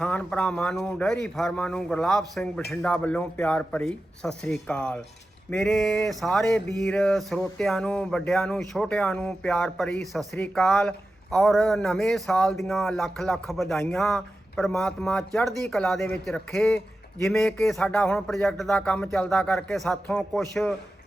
ਕਿਸਾਨ ਭਰਾਵਾਂ ਨੂੰ ਡੈਰੀ ਫਾਰਮਾਂ ਨੂੰ ਗੁਰਲਾਬ ਸਿੰਘ ਬਠਿੰਡਾ ਵੱਲੋਂ ਪਿਆਰ ਭਰੀ ਸਤਿ ਸ੍ਰੀ ਅਕਾਲ। ਮੇਰੇ ਸਾਰੇ ਵੀਰ ਸਰੋਤਿਆਂ ਨੂੰ, ਵੱਡਿਆਂ ਨੂੰ, ਛੋਟਿਆਂ ਨੂੰ ਪਿਆਰ ਭਰੀ ਸਤਿ ਸ੍ਰੀ ਅਕਾਲ। ਔਰ ਨਵੇਂ ਸਾਲ ਦੀਆਂ ਲੱਖ ਲੱਖ ਵਧਾਈਆਂ ਪਰਮਾਤਮਾ ਚੜ੍ਹਦੀ ਕਲਾ ਦੇ ਵਿੱਚ ਰੱਖੇ। ਜਿਵੇਂ ਕਿ ਸਾਡਾ ਹੁਣ ਪ੍ਰੋਜੈਕਟ ਦਾ ਕੰਮ ਚੱਲਦਾ ਕਰਕੇ ਸਾਥੋਂ ਕੁਝ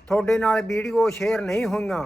ਤੁਹਾਡੇ ਨਾਲ ਵੀਡੀਓ ਸ਼ੇਅਰ ਨਹੀਂ ਹੋਈਆਂ।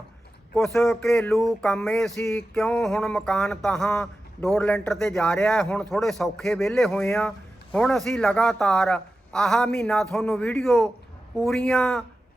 ਕੁਛ ਘਰੇਲੂ ਕੰਮ ਇਹ ਸੀ, ਕਿਉਂ ਹੁਣ ਮਕਾਨ ਤਾਹਾਂ ਡੋਰ ਲੈਂਟਰ ਤੇ ਜਾ ਰਿਹਾ ਹੈ। ਹੁਣ ਥੋੜੇ ਸੌਖੇ ਵਿਹਲੇ ਹੋਏ ਆ ਹੁਣ ਅਸੀਂ ਲਗਾਤਾਰ ਆਹ ਮਹੀਨਾ ਤੁਹਾਨੂੰ ਵੀਡੀਓ ਪੂਰੀਆਂ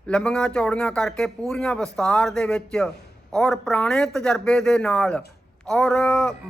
ਲੰਬੀਆਂ ਚੌੜੀਆਂ ਕਰਕੇ ਪੂਰੀਆਂ ਵਿਸਤਾਰ ਦੇ ਵਿੱਚ ਔਰ ਪੁਰਾਣੇ ਤਜਰਬੇ ਦੇ ਨਾਲ ਔਰ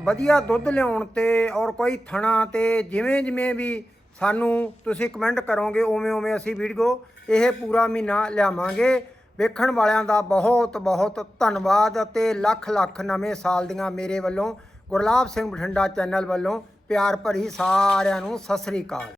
ਵਧੀਆ ਦੁੱਧ ਲਿਆਉਣ ਤੇ ਔਰ ਕੋਈ ਥਣਾ ਤੇ ਜਿਵੇਂ ਜਿਵੇਂ ਵੀ ਸਾਨੂੰ ਤੁਸੀਂ ਕਮੈਂਟ ਕਰੋਗੇ, ਉਵੇਂ ਉਵੇਂ ਅਸੀਂ ਵੀਡੀਓ ਇਹ ਪੂਰਾ ਮਹੀਨਾ ਲਿਆਵਾਂਗੇ। ਵੇਖਣ ਵਾਲਿਆਂ ਦਾ ਬਹੁਤ ਬਹੁਤ ਧੰਨਵਾਦ ਅਤੇ ਲੱਖ ਲੱਖ ਨਵੇਂ ਸਾਲ ਦੀਆਂ ਮੇਰੇ ਵੱਲੋਂ ਗੁਰਲਾਬ ਸਿੰਘ ਬਠਿੰਡਾ ਚੈਨਲ ਵੱਲੋਂ ਪਿਆਰ ਭਰੀ ਸਾਰਿਆਂ ਨੂੰ ਸਤਿ ਸ੍ਰੀ ਅਕਾਲ।